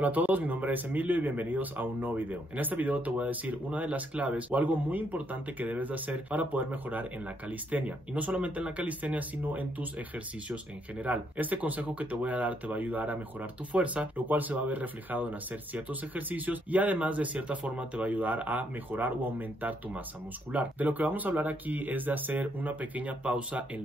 Hola a todos, mi nombre es Emilio y bienvenidos a un nuevo video. En este video te voy a decir una de las claves o algo muy importante que debes de hacer para poder mejorar en la calistenia. Y no solamente en la calistenia, sino en tus ejercicios en general. Este consejo que te voy a dar te va a ayudar a mejorar tu fuerza, lo cual se va a ver reflejado en hacer ciertos ejercicios y además de cierta forma te va a ayudar a mejorar o aumentar tu masa muscular. De lo que vamos a hablar aquí es de hacer una pequeña pausa en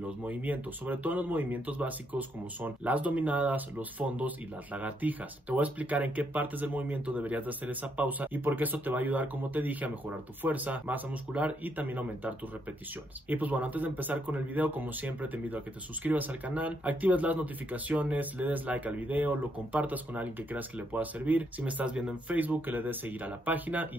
los movimientos, sobre todo en los movimientos básicos como son las dominadas, los fondos y las lagartijas. Te voy a explicar en qué partes del movimiento deberías de hacer esa pausa y porque eso te va a ayudar, como te dije, a mejorar tu fuerza, masa muscular y también aumentar tus repeticiones. Y pues bueno, antes de empezar con el video, como siempre, te invito a que te suscribas al canal, actives las notificaciones, le des like al video, lo compartas con alguien que creas que le pueda servir. Si me estás viendo en Facebook, que le des seguir a la página y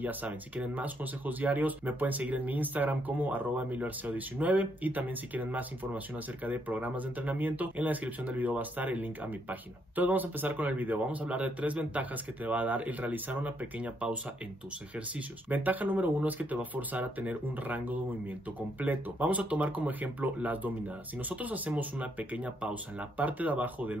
ya saben, si quieren más consejos diarios, me pueden seguir en mi Instagram como arroba 19 y también si quieren más información acerca de programas de entrenamiento, en la descripción del video va a estar el link a mi página. Entonces vamos a empezar con el video. Vamos a hablar de tres ventajas que te va a dar el realizar una pequeña pausa en tus ejercicios. Ventaja número uno es que te va a forzar a tener un rango de movimiento completo. Vamos a tomar como ejemplo las dominadas. Si nosotros hacemos una pequeña pausa en la parte de abajo del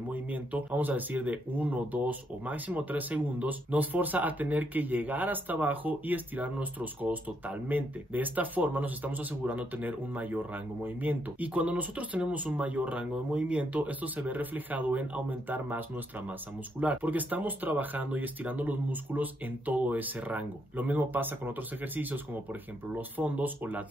movimiento, vamos a decir de 1, 2 o máximo 3 segundos, nos forza a tener que llegar hasta abajo y estirar nuestros codos totalmente. De esta forma nos estamos asegurando tener un mayor rango de movimiento. Y cuando nosotros tenemos un mayor rango de movimiento, esto se ve reflejado en aumentar más nuestra masa muscular, porque estamos trabajando y estirando los músculos en todo ese rango. Lo mismo pasa con otros ejercicios como por ejemplo los fondos o las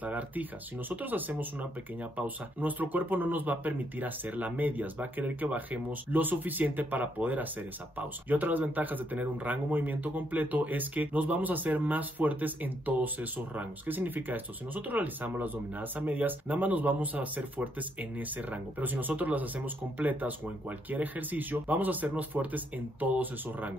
lagartijas. Si nosotros hacemos una pequeña pausa, nuestro cuerpo no nos va a permitir hacer la medias, va a querer que bajemos lo suficiente para poder hacer esa pausa. Y otra de las ventajas de tener un rango de movimiento completo es que nos vamos a hacer más fuertes en todos esos rangos. ¿Qué significa esto? Si nosotros realizamos las dominadas a medias, nada más nos vamos a hacer fuertes en ese rango. Pero si nosotros las hacemos completas o en cualquier ejercicio, vamos a hacernos fuertes en todos esos rangos.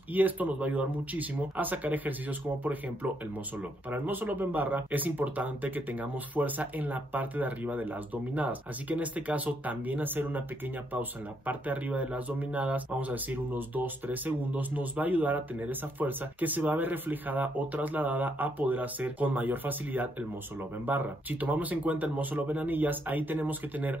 Y esto nos va a ayudar muchísimo a sacar ejercicios como por ejemplo el muscle up. Para el muscle up en barra es importante que tengamos fuerza en la parte de arriba de las dominadas. Así que en este caso también hacer una pequeña pausa en la parte de arriba de las dominadas, vamos a decir unos 2-3 segundos, nos va a ayudar a tener esa fuerza que se va a ver reflejada o trasladada a poder hacer con mayor facilidad el muscle up en barra. Si tomamos en cuenta el muscle up en anillas, ahí tenemos que tener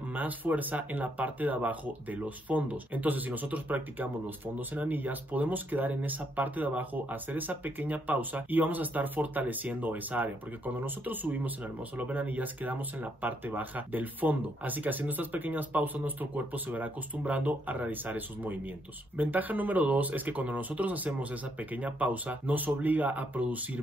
más fuerza en la parte de abajo de los fondos. Entonces si nosotros practicamos los fondos en anillas, podemos quedar en esa parte de abajo, hacer esa pequeña pausa y vamos a estar fortaleciendo esa área, porque cuando nosotros subimos en el muscle up en anillas, quedamos en la parte baja del fondo. Así que haciendo estas pequeñas pausas, nuestro cuerpo se verá acostumbrando a realizar esos movimientos. Ventaja número dos es que cuando nosotros hacemos esa pequeña pausa, nos obliga a producir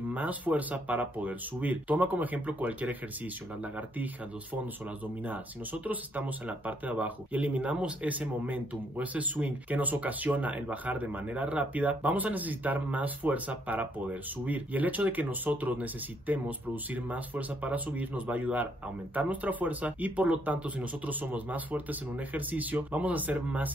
más fuerza para poder subir. Toma como ejemplo cualquier ejercicio, las lagartijas, los fondos o las dominadas. Si nosotros estamos en la parte de abajo y eliminamos ese momentum o ese swing que nos ocasiona el bajar de manera rápida, vamos a necesitar más fuerza para poder subir. Y el hecho de que nosotros necesitemos producir más fuerza para subir nos va a ayudar a aumentar nuestra fuerza y por lo tanto si nosotros somos más fuertes en un ejercicio, vamos a ser más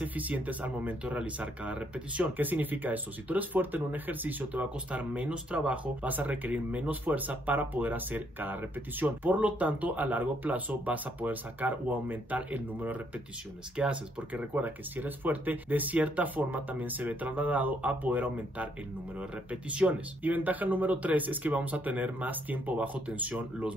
eficientes al momento de realizar cada repetición. ¿Qué significa esto? Si tú eres fuerte en un ejercicio, te va a costar menos trabajo, vas a requerir menos fuerza para poder hacer cada repetición. Por lo tanto, a largo plazo vas a poder sacar o aumentar el número de repeticiones que haces, porque recuerda que si eres fuerte, de cierta forma también se ve trasladado a poder aumentar el número de repeticiones. Y ventaja número 3 es que vamos a tener más tiempo bajo tensión los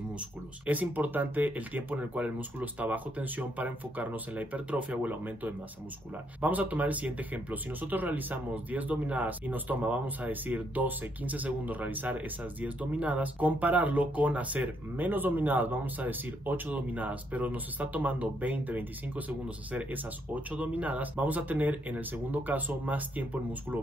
músculos. Es importante el tiempo en el cual el músculo está bajo tensión para enfocarnos en la hipertrofia o el aumento de masa muscular. Vamos a tomar el siguiente ejemplo. Si nosotros realizamos 10 dominadas y nos toma, vamos a decir, 12, 15 segundos realizar esas 10 dominadas, compararlo con hacer menos dominadas, vamos a decir 8 dominadas, pero nos está tomando 20, 25 segundos hacer esas 8 dominadas, vamos a tener en el segundo caso más tiempo en músculo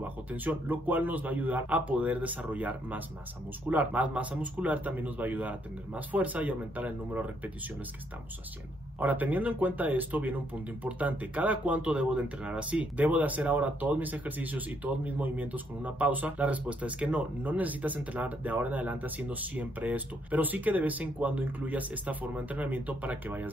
bajo tensión, lo cual nos va a ayudar a poder desarrollar más masa muscular. Más masa muscular también nos va a ayudar a tener más fuerza y aumentar el número de repeticiones que estamos haciendo. Ahora, teniendo en cuenta esto, viene un punto importante. ¿Cada cuánto debo de entrenar así? ¿Debo de hacer ahora todos mis ejercicios y todos mis movimientos con una pausa? La respuesta es que no. No necesitas entrenar de ahora en adelante haciendo siempre esto, pero sí que de vez en cuando incluyas esta forma de entrenamiento para que vayas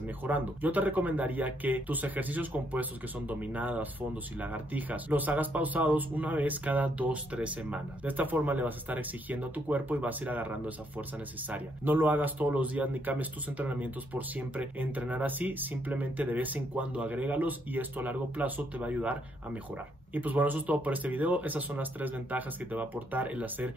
mejorando. Yo te recomendaría que tus ejercicios compuestos que son dominadas, fondos y lagartijas los hagas pausados una vez cada 2-3 semanas. De esta forma le vas a estar exigiendo a tu cuerpo y vas a ir agarrando esa fuerza necesaria. No lo hagas todos los días ni cambies tus entrenamientos por siempre entrenar así, simplemente de vez en cuando agrégalos y esto a largo plazo te va a ayudar a mejorar. Y pues bueno, eso es todo por este video. Esas son las tres ventajas que te va a aportar el hacer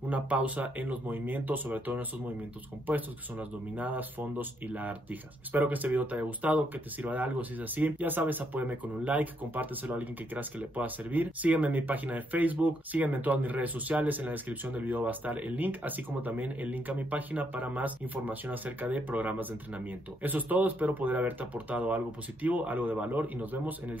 una pausa en los movimientos, sobre todo en esos movimientos compuestos que son las dominadas, fondos y lagartijas. Espero que este video te haya gustado, que te sirva de algo. Si es así, ya sabes, apóyame con un like, compárteselo a alguien que creas que le pueda servir. Sígueme en mi página de Facebook, sígueme en todas mis redes sociales. En la descripción del video va a estar el link, así como también el link a mi página para más información acerca de programas de entrenamiento. Eso es todo, espero poder haberte aportado algo positivo, algo de valor y nos vemos en el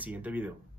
siguiente video.